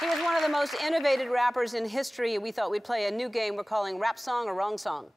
He was one of the most innovative rappers in history. We thought we'd play a new game we're calling Rap Song or Wrong Song.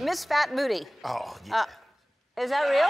Miss Fat Booty. Oh, yeah. Uh, is that real?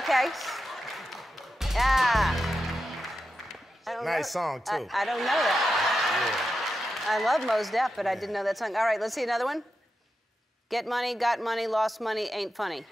Okay. Yeah. Nice know. song, too. I, I don't know that. I love Mos Def, but I didn't know that song. All right, let's see another one. Get money, got money, lost money, ain't funny.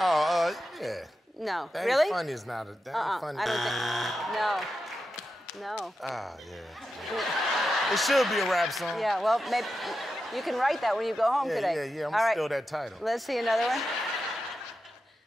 Oh, uh, yeah. No. That really? Ain't funny is not a. That Uh-uh. ain't funny. I don't think. No. No. Ah, yeah. it should be a rap song. Yeah. Well, maybe you can write that when you go home yeah, today. yeah, yeah. I'm All gonna right. steal that title. Let's see another one.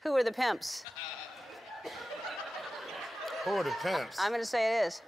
Who are the pimps? Who are the pimps? I'm gonna say it is.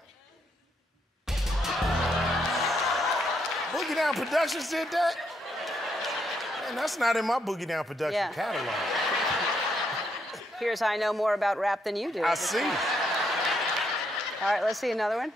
Boogie Down Productions did that? That's not in my Boogie Down Production Yeah. catalog. Here's how I know more about rap than you do. I see. point. All right, let's see another one.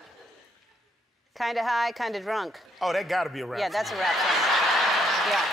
Kinda high, kinda drunk. Oh, that gotta be a rap Yeah, song. that's a rap song. Yeah.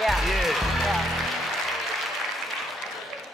Yeah. Yeah.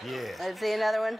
Yeah. Yeah. Let's see another one.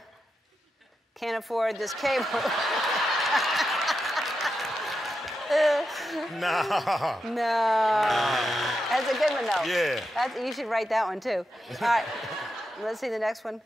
Can't afford this cable. Nah. no. A good one though. Yeah. That's, you should write that one too. All right. Let's see the next one.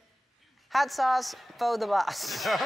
Hot sauce, faux the boss.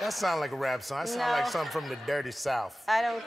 That sounds like a rap song. That sounds No. like something from the dirty South. I don't.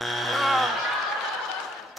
Now,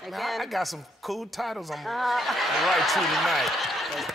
Again. I got some cool titles I'm gonna Uh, write to tonight.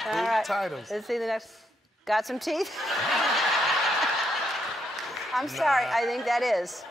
Cool all right. titles. Let's see the next. Got some teeth? I'm sorry. I think that is.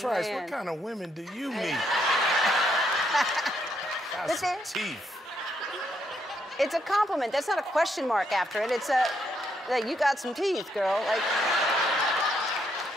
Trice, what kind of women do you meet? some teeth. It's a compliment. That's not a question mark after it. It's a, like, you got some teeth, girl. Like,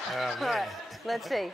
Oh, all right, let's see.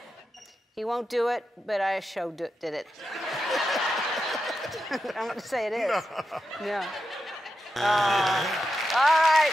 He won't do it, but I show did it. I'm gonna say it is. Yeah. Uh, all right.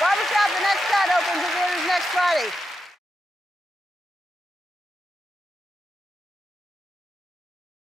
Barbershop, the next cut opens at the next Friday.